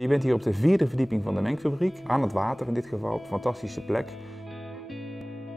Je bent hier op de vierde verdieping van de mengfabriek, aan het water in dit geval, een fantastische plek.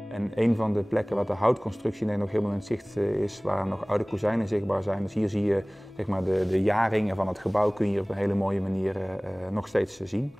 En een van de plekken waar de houtconstructie nog helemaal in zicht eh, is, waar nog oude kozijnen zichtbaar zijn. Dus hier zie je zeg maar, de, de jaringen van het gebouw kun je op een hele mooie manier uh, nog steeds zien.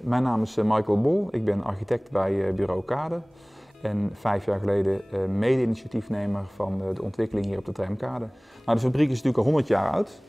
Mijn naam is Michael Bol, ik ben architect bij Bureau Kade. En vijf jaar geleden mede-initiatiefnemer van de ontwikkeling hier op de tramkade. Nou, de fabriek is natuurlijk al 100 jaar oud.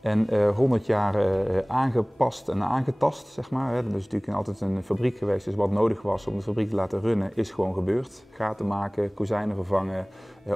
En uh, eh, 100 jaar uh, aangepast en aangetast, zeg maar. Hè. Is natuurlijk altijd een fabriek geweest, dus wat nodig was om de fabriek te laten runnen, is gewoon gebeurd. Gaten maken, kozijnen vervangen,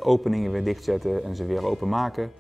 openingen weer dichtzetten en ze weer openmaken.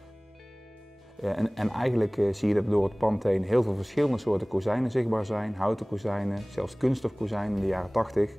En, en, eigenlijk zie je dat door het pand heen heel veel verschillende soorten kozijnen zichtbaar zijn. Houten kozijnen, zelfs kunststofkozijnen in de jaren 80.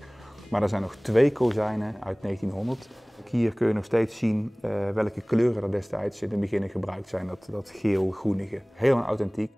Maar er zijn nog twee kozijnen uit 1900. Hier kun je nog steeds zien uh, welke kleuren er destijds in het begin gebruikt zijn. Dat, dat geel-groenige. Heel authentiek.